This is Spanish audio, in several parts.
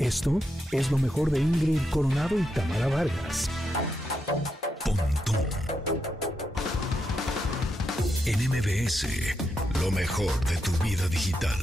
Esto es lo mejor de Ingrid Coronado y Tamara Vargas. Pontón. En MBS, lo mejor de tu vida digital.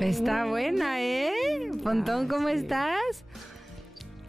Está buena, ¿eh? Pontón, ¿cómo estás?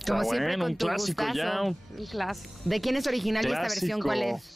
Como Está siempre, bueno, con un tu clásico gustazo. ya, un Un clásico. ¿De quién es original y esta versión cuál Clásico. es?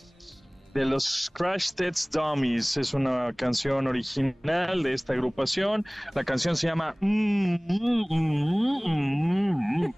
De los Crash Test Dummies. Es una canción original de esta agrupación. La canción se llama Mm, mm, mm.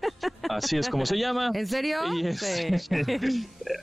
Así es como se llama. ¿En serio? Es-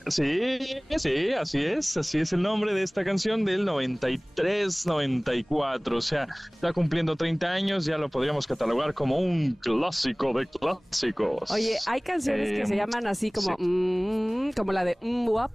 sí, sí, así es, así es el nombre de esta canción del 93-94, o sea, está cumpliendo 30 años, ya lo podríamos catalogar como un clásico de clásicos. Oye, hay canciones que se llaman así como, sí. como la de mm, Wap.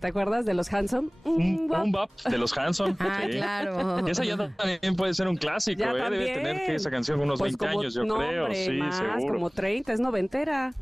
¿Te acuerdas de los Hanson? Un. Boom Bap de los Hanson. Ah, sí. claro. Esa ya también puede ser un clásico, Ya ¿eh? Debe también. tener que esa canción unos Pues 20 como- años, yo no, creo. hombre, sí, más, seguro. como 30, es noventera.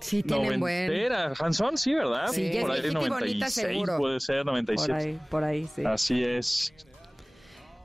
Sí, tienen buen. Noventera, Hanson, sí, ¿verdad? Sí, Por ahí viejita y bonita, 96 seguro. puede ser, Por 97. ahí, por ahí, sí. Así es.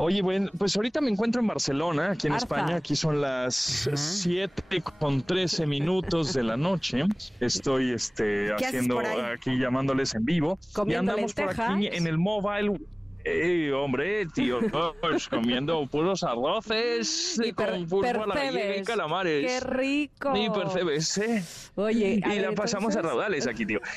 Oye, bueno, pues ahorita me encuentro en Barcelona, aquí en Arfa. España. Aquí son las Ajá. 7 con 13 minutos de la noche. Estoy este, ¿Qué haces haciendo aquí llamándoles en vivo. y Comiendo andamos por aquí en el mobile. Eh, hombre, tío, pues, comiendo puros arroces Y per- con pulpo a la gallega y calamares. ¡Qué rico! Ni percebes, ¿eh? Oye, y ver, la pasamos a raudales aquí, tío.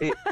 Eh,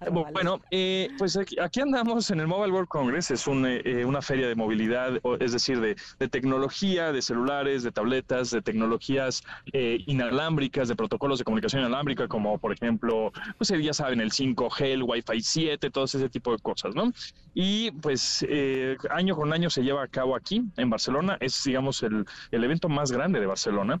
bueno, eh, pues aquí, aquí andamos en el Mobile World Congress, es un, eh, eh, una feria de movilidad, es decir, de, de tecnología, de celulares, de tabletas, de tecnologías eh, inalámbricas, de protocolos de comunicación inalámbrica, como por ejemplo, pues ya saben, el 5G, el Wi-Fi 7, todo ese tipo de cosas, ¿no? Y pues eh, año con año se lleva a cabo aquí, en Barcelona, es digamos el, el evento más grande de Barcelona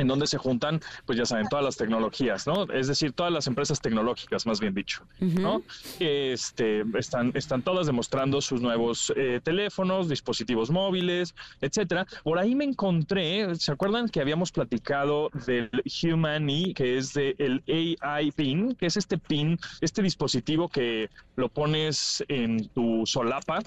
en donde se juntan, pues ya saben, todas las tecnologías, ¿no? Es decir, todas las empresas tecnológicas, más bien dicho, ¿no? Este, están, están todas demostrando sus nuevos eh, teléfonos, dispositivos móviles, etcétera. Por ahí me encontré, ¿se acuerdan que habíamos platicado del Humani, que es de el AI Pin, que es este pin, este dispositivo que lo pones en tu solapa,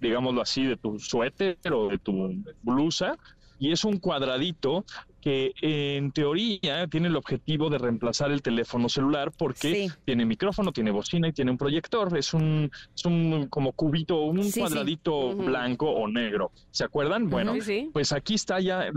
digámoslo así, de tu suéter o de tu blusa, y es un cuadradito que en teoría tiene el objetivo de reemplazar el teléfono celular porque Sí. tiene micrófono, tiene bocina y tiene un proyector. Es un, es un como cubito, un Sí, sí. cuadradito blanco o negro. ¿Se acuerdan? Bueno, pues aquí está ya,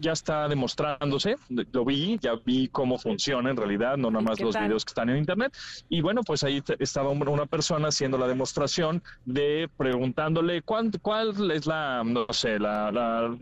ya está demostrándose, lo vi, ya vi cómo funciona en realidad, no nada ¿Y más los tal? videos que están en internet. Y bueno, pues ahí estaba un- una persona haciendo la demostración de preguntándole cuál, cuál es la, no sé, la, la,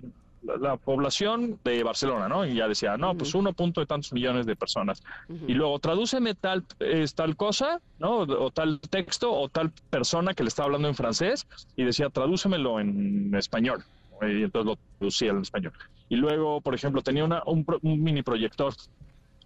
la- la población de Barcelona, ¿no? Y ya decía, no, pues uno punto de tantos millones de personas. Y luego tradúceme tal, es tal cosa, ¿no? O tal texto o tal persona que le estaba hablando en francés y decía, tradúcemelo en español. Y entonces lo traducía en español. Y luego, por ejemplo, tenía una, un, un mini proyector,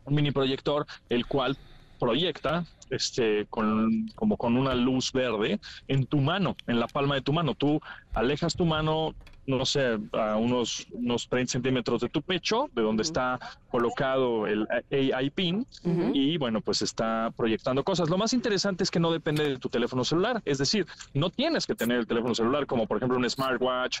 un mini proyector, el cual proyecta este con como con una luz verde en tu mano, en la palma de tu mano. Tú alejas tu mano, no sé, a unos, unos 30 centímetros de tu pecho, de donde está colocado el AI pin, y bueno, pues está proyectando cosas. Lo más interesante es que no depende de tu teléfono celular, es decir, no tienes que tener el teléfono celular como por ejemplo un smartwatch,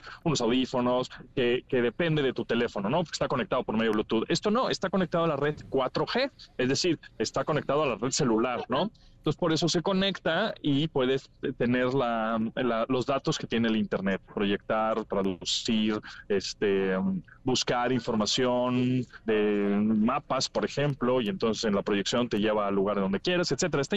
unos audífonos, que, que depende de tu teléfono, ¿no? Porque está conectado por medio de Bluetooth. Esto no, está conectado a la red 4G, es decir, está conectado a la red celular, ¿no? Entonces por eso se conecta y puedes tener la, la- los datos que tiene el Internet, proyectar, traducir, este, um, buscar información de mapas, por ejemplo, y entonces en la proyección te lleva al lugar donde quieras, etcétera. Está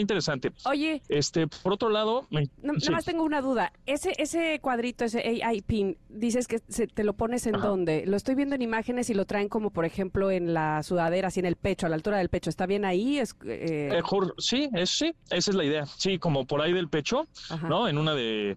interesante. Oye, Este, por otro lado, no- sí. nada más tengo una duda. Ese, ese cuadrito, ese AI pin, dices que se- te lo pones en Ajá. dónde? Lo estoy viendo en imágenes y lo traen como, por ejemplo, en la sudadera, así en el pecho, a la altura del pecho. ¿Está bien ahí? Es, eh, Eh, sí, es, sí, esa es la idea. Sí, como por ahí del pecho, Ajá. ¿no? En una de,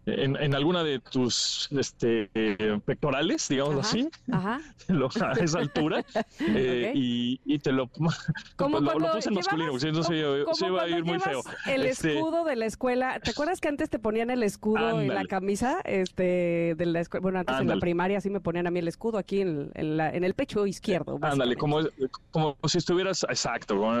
en, en alguna de tus este, eh, pectorales, digamos Ajá, así, Ajá. lo- a esa altura, eh, y, y te lo, Como lo, lo puse en masculino, porque si no se, se iba a cuando ir muy feo. El Este, escudo de la escuela. ¿Te acuerdas que antes te ponían el escudo en la Ándale. camisa? Este, de la escuela. Bueno, antes en la Ándale. primaria sí me ponían a mí el escudo aquí en, en la- en el pecho izquierdo. Ándale, básicamente. como, como si estuvieras, exacto, como-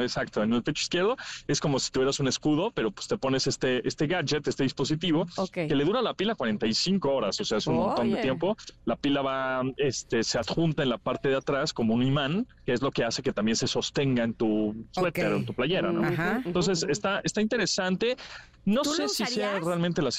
exacto, en el pecho izquierdo es como si tuvieras un escudo, pero pues te pones este, este gadget, este dispositivo, que le dura dura la pila 45 horas, o sea, es un montón de tiempo. La pila va, este, se adjunta en la parte de atrás como un imán, que es lo que hace que también se sostenga en tu suéter o en tu playera, ¿no? Entonces, está, está interesante. No sé si sea realmente la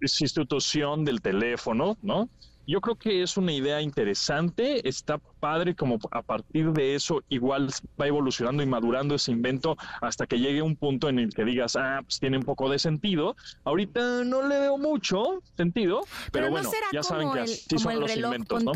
institución del teléfono, ¿no? Yo creo que es una idea interesante, está padre como a partir de eso igual va evolucionando y madurando ese invento hasta que llegue un punto en el que digas, ah, pues tiene un poco de sentido. Ahorita no le veo mucho sentido, pero, bueno, ya saben que así son los inventos, ¿no?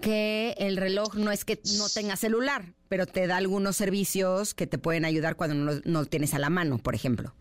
que el reloj no es que no tenga celular, pero te da algunos servicios que te pueden ayudar cuando no, no tienes a la mano, por ejemplo.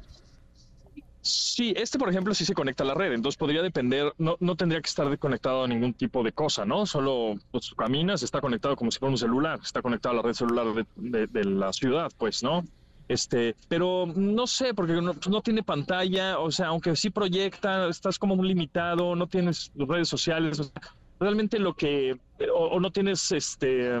Sí, este por ejemplo sí se conecta a la red, entonces podría depender, no, no tendría que estar conectado a ningún tipo de cosa, ¿no? Solo pues, caminas, está conectado como si fuera un celular, está conectado a la red celular de, la ciudad, pues, ¿no? Este, pero no sé, porque no, no, tiene pantalla, o sea, aunque sí proyecta, estás como muy limitado, no tienes redes sociales, realmente lo que, o, o, no tienes este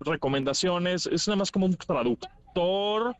recomendaciones, es nada más como un traductor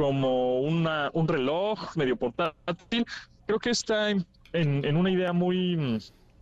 como una, un reloj medio portátil. Creo que está en, en una idea muy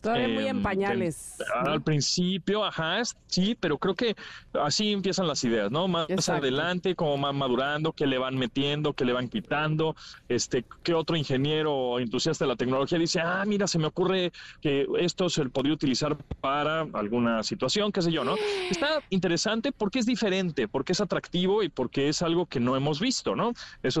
Todavía muy en em, pañales. al principio, ajá, sí, pero creo que así empiezan las ideas, ¿no? Más adelante, como van madurando, que le van metiendo, que le van quitando, este, que otro ingeniero o entusiasta de la tecnología dice, ah, mira, se me ocurre que esto se podría utilizar para alguna situación, qué sé yo, ¿no? Está interesante porque es diferente, porque es atractivo y porque es algo que no hemos visto, ¿no? Eso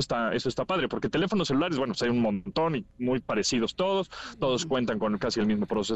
está, eso está padre, porque teléfonos celulares, bueno, pues hay un montón y muy parecidos todos, todos cuentan con casi el mismo proceso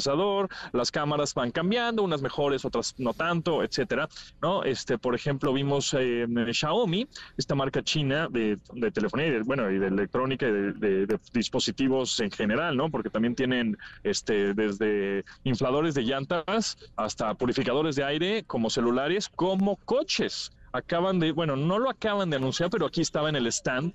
las cámaras van cambiando, unas mejores, otras no tanto, etcétera, ¿no? Este, por ejemplo, vimos eh, Xiaomi, esta marca china de, telefonía y de, bueno, y de electrónica y de, dispositivos en general, ¿no? Porque también tienen este, desde infladores de llantas hasta purificadores de aire como celulares, como coches. Acaban de, bueno, no lo acaban de anunciar, pero aquí estaba en el stand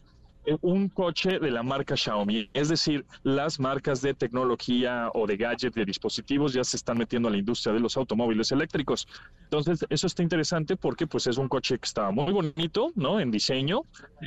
un coche de la marca Xiaomi. Es decir, las marcas de tecnología o de gadget, de dispositivos, ya se están metiendo a la industria de los automóviles eléctricos. Entonces, eso está interesante porque pues es un coche que está muy bonito, ¿no? En diseño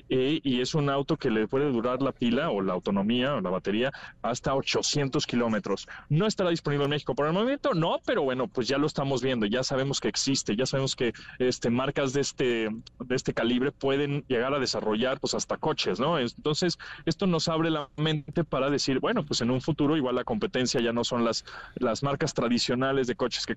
eh, y es un auto que le puede durar la pila o la autonomía o la batería hasta 800 kilómetros. No estará disponible en México por el momento, no, pero bueno, pues ya lo estamos viendo, ya sabemos que existe, ya sabemos que este, marcas de este, de este calibre pueden llegar a desarrollar pues hasta coches, ¿no? Entonces, esto nos abre la mente para decir, bueno, pues en un futuro igual la competencia ya no son las, las marcas tradicionales de coches que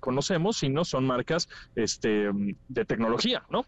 conocemos, sino son marcas este, de tecnología, ¿no?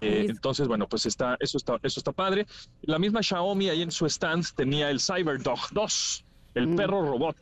Eh, entonces, bueno, pues está, eso está, eso está padre. La misma Xiaomi ahí en su stand tenía el CyberDog 2, el mm. perro robot.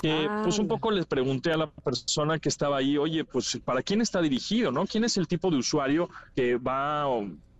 Que pues un poco les pregunté a la persona que estaba ahí, oye, pues para quién está dirigido, ¿no? ¿Quién es el tipo de usuario que va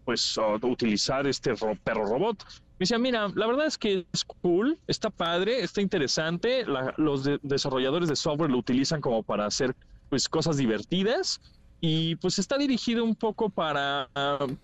pues utilizar este perro robot. Me decía, mira, la verdad es que es cool, está padre, está interesante. los desarrolladores de software lo utilizan como para hacer pues cosas divertidas y pues está dirigido un poco para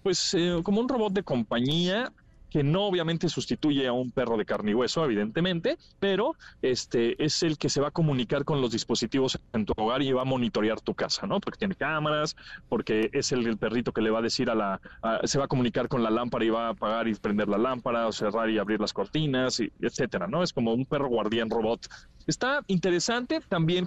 pues eh, como un robot de compañía que no obviamente sustituye a un perro de carne y hueso, evidentemente, pero este es el que se va a comunicar con los dispositivos en tu hogar y va a monitorear tu casa, ¿no? Porque tiene cámaras, porque es el, perrito que le va a decir a la, se va a comunicar con la lámpara y va a apagar y prender la lámpara, o cerrar y abrir las cortinas, y etcétera, ¿no? Es como un perro guardián robot Está interesante, también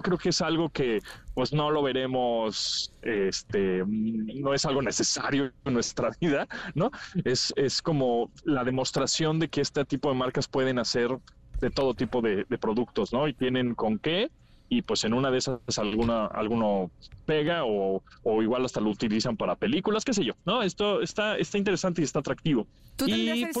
creo que es algo que pues no lo veremos, este, no es algo necesario en nuestra vida, ¿no? Es, es como la demostración de que este tipo de marcas pueden hacer de todo tipo de, productos, ¿no? Y tienen con qué, y pues en una de esas alguna alguno pega o, o, igual hasta lo utilizan para películas, qué sé yo, ¿no? Esto está, está interesante y está atractivo. ¿Tú tendrías ese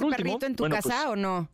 perrito en tu casa pues o no?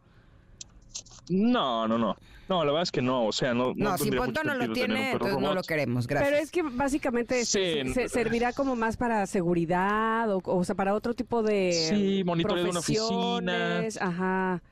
No, no, no. No, la verdad es que no, o sea, no. No, si Ponto no lo tiene, entonces no lo queremos, gracias. Pero es que básicamente se, servirá como más para seguridad o, o sea, para otro tipo de. Sí, monitoreo de una oficina. Ajá.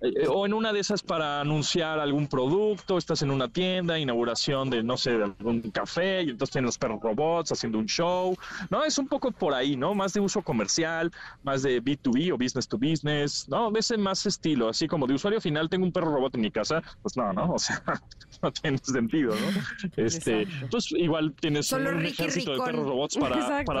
Eh, eh, o en una de esas para anunciar algún producto, estás en una tienda, inauguración de, no sé, de algún café, y entonces tienen los perros robots haciendo un show. No, es un poco por ahí, ¿no? Más de uso comercial, más de B2B o business to business, ¿no? De ese más estilo, así como de usuario final, tengo un perro robot en mi casa, pues no no, ¿no? O sea, no tiene sentido, ¿no? Este, Exacto. pues igual tienes Solo un Ricky ejército Ricón. de perros robots para, para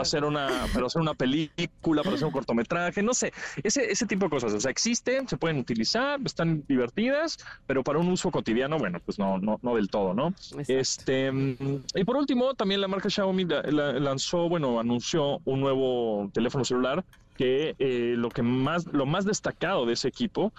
hacer una, para hacer una película, para hacer un cortometraje, no sé, ese, ese tipo de cosas. O sea, existen, se pueden utilizar, están divertidas, pero para un uso cotidiano, bueno, pues no, no, no del todo, ¿no? Exacto. Este, mm, y por último, también la marca Xiaomi la- la- lanzó, bueno, anunció un nuevo teléfono celular que eh, lo que más, lo más destacado de ese equipo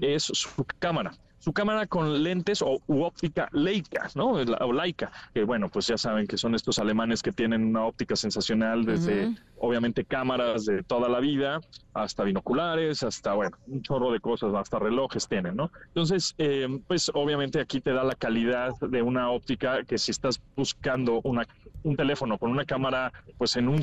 es su cámara. Su cámara con lentes o u óptica Leica, ¿no? O Leica, que bueno, pues ya saben que son estos alemanes que tienen una óptica sensacional desde. Obviamente, cámaras de toda la vida, hasta binoculares, hasta, bueno, un chorro de cosas, hasta relojes tienen, ¿no? Entonces, eh, pues obviamente aquí te da la calidad de una óptica que si estás buscando una, un teléfono con una cámara, pues en un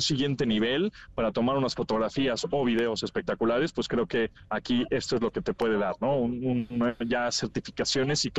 siguiente nivel para tomar unas fotografías o videos espectaculares, pues creo que aquí esto es lo que te puede dar, ¿no? Un- ya certificaciones y-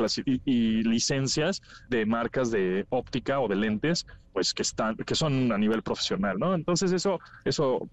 y licencias de marcas de óptica o de lentes, pues que están, que son a nivel profesional, ¿no? Entonces eso, eso,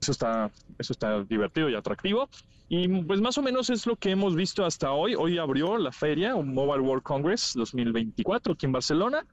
eso está, eso está divertido y atractivo. Y pues más o menos es lo que hemos visto hasta hoy. Hoy abrió la feria, un Mobile World Congress 2024 aquí en Barcelona.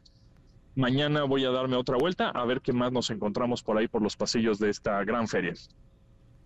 Mañana voy a darme otra vuelta a ver qué más nos encontramos por ahí por los pasillos de esta gran feria.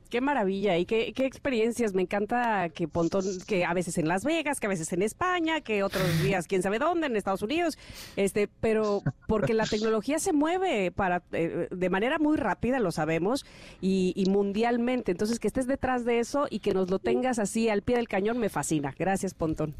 Qué maravilla y qué, qué experiencias. Me encanta que Pontón, que a veces en Las Vegas, que a veces en España, que otros días quién sabe dónde, en Estados Unidos. Este, pero porque la tecnología se mueve para eh, de manera muy rápida, lo sabemos, y, y mundialmente. Entonces, que estés detrás de eso y que nos lo tengas así al pie del cañón me fascina. Gracias, Pontón.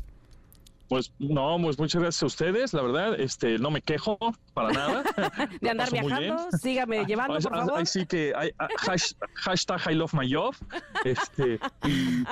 Pues no, pues muchas gracias a ustedes, la verdad, este, no me quejo para nada. De andar viajando, sígame llevando, por favor. ahí sí que hay, ah, hash- hashtag I love my job. Este, y,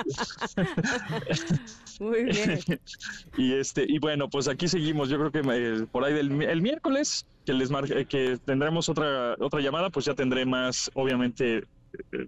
Muy bien. y este y bueno, pues aquí seguimos. Yo creo que eh, por ahí del el miércoles que les mar- eh, que tendremos otra otra llamada, pues ya tendré más, obviamente, eh,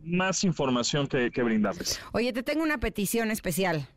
más información que, que brindarles. Oye, te tengo una petición especial.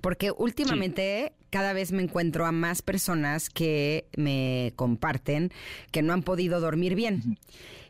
Porque últimamente cada vez me encuentro a más personas que me comparten que no han podido dormir bien.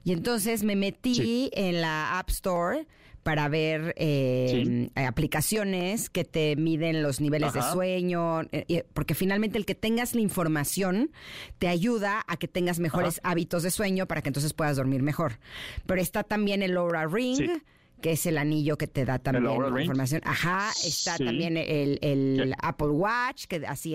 Y entonces me metí Sí. en la App Store para ver eh, aplicaciones que te miden los niveles de sueño, eh, porque finalmente el que tengas la información te ayuda a que tengas mejores hábitos de sueño para que entonces puedas dormir mejor. Pero está también el Aura Ring. Que es el anillo que te da también Ring. información. Ajá, está Sí. también el. Apple Watch, que así.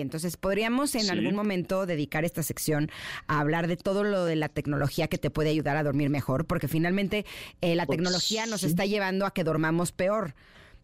Entonces, podríamos en Sí. algún momento dedicar esta sección a hablar de todo lo de la tecnología que te puede ayudar a dormir mejor, porque finalmente eh, la Pues, tecnología nos sí. está llevando a que dormamos peor.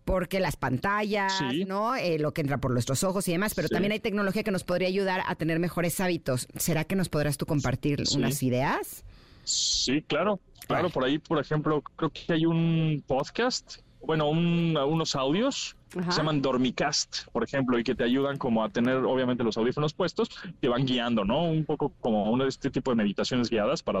Porque las pantallas, Sí. ¿no? Eh, lo que entra por nuestros ojos y demás, pero Sí. también hay tecnología que nos podría ayudar a tener mejores hábitos. ¿Será que nos podrás tú compartir Sí. unas ideas? Sí, claro, claro. Por ahí, por ejemplo, creo que hay un podcast, bueno, un- unos audios Ajá. se llaman Dormicast, por ejemplo, y que te ayudan como a tener, obviamente, los audífonos puestos, te van guiando, ¿no? Un poco como uno de este tipo de meditaciones guiadas para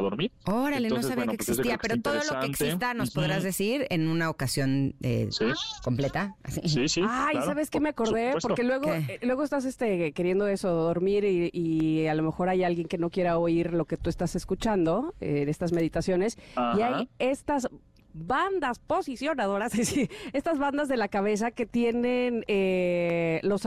dormir. Órale, Entonces, no sabía bueno, que pues existía, pero todo lo que exista nos podrás decir en una ocasión eh, Sí. completa. Así. Sí, sí. Ay, claro, ¿sabes qué me acordé? Porque luego, ¿Qué? eh, luego estás este, queriendo eso, dormir y, y a lo mejor hay alguien que no quiera oír lo que tú estás escuchando eh, en estas meditaciones. Y hay estas bandas posicionadoras, estas bandas de la cabeza que tienen eh, los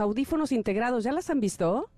audífonos integrados. ¿Ya las han visto?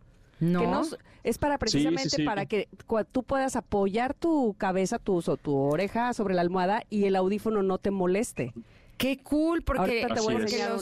No. Que nos- es para precisamente sí. para que cua- tú puedas apoyar tu cabeza, tu, o tu oreja sobre la almohada y el audífono no te moleste. Qué cool, porque, te voy a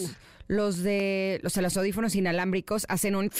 los, de o sea, los audífonos inalámbricos hacen un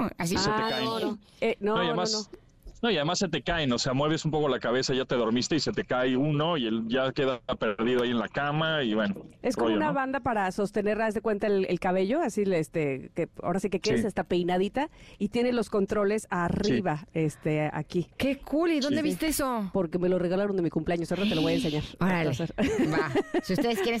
así. se te Ah, caen. no, no. Eh, no, No, y no, además, no. no, y además se te caen, o sea, mueves un poco la cabeza, ya te dormiste y se te cae uno y él ya queda perdido ahí en la cama y bueno. Es como rollo, una ¿no? banda para sostener, haz de cuenta, el, el cabello, así, este, que ahora sí que quieres, Sí. está peinadita y tiene los controles arriba, este, aquí. Qué cool, ¿y dónde Sí. viste eso? Porque me lo regalaron de mi cumpleaños, ahora te lo voy a enseñar. Órale. Va. Si ustedes quieren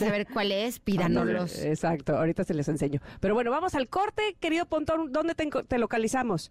saber cuál es, pídanoslos. Exacto, ahorita se les enseño. Pero bueno, vamos al corte, querido Pontón, ¿dónde te, te localizamos?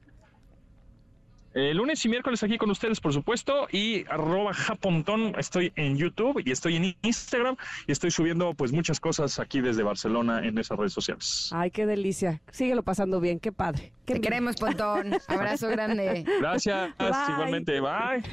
Eh, lunes y miércoles aquí con ustedes, por supuesto, y arroba japontón, estoy en YouTube y estoy en Instagram y estoy subiendo pues muchas cosas aquí desde Barcelona en esas redes sociales. Ay, qué delicia. Síguelo pasando bien, qué padre. Qué Te queremos, Pontón. Abrazo grande. Gracias, Bye. igualmente, bye.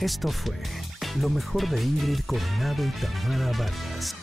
Esto fue lo mejor de Ingrid Coronado y Tamara Vargas.